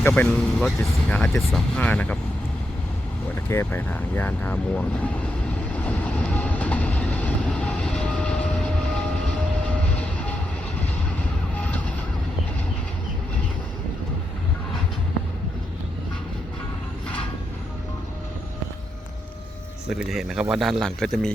ี้ก็เป็นรถจิตขาเจ็ดสองห้านะครับหัวตะเข้ไปทางย่านท่าม่วงซึ่งเราจะเห็นนะครับว่าด้านหลังก็จะมี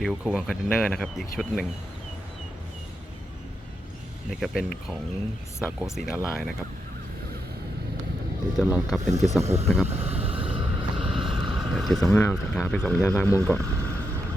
ริ้วโควงคอนเทนเนอร์นะครับ อีกชุดหนึ่ง นี่ก็เป็นของสาโกสีนาลายนะครับเดี๋ยวจะลองกลับเป็น 726 นะครับเจ็ดสองห้าสินค้าไปส่งยานทางมงก่อน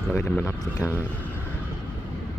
แล้วก็จะมารับสินค้า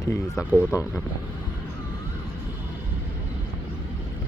ที่สาโกต่อครับ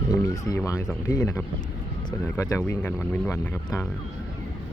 นี่มี CY สองที่นะครับ ส่วนใหญ่ก็จะวิ่งกันวันเว้นวันนะครับ ถ้า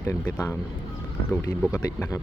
เป็นไปตามรูทีนปกตินะครับ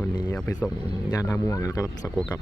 วันนี้เอาไปส่งย่านท่าม่วงแล้วก็รับสาโกกลับ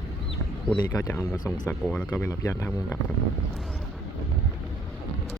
คู่นี้ก็จะเอามาส่งสากลแล้วก็เป็นรับญาติท่ามงกับครับ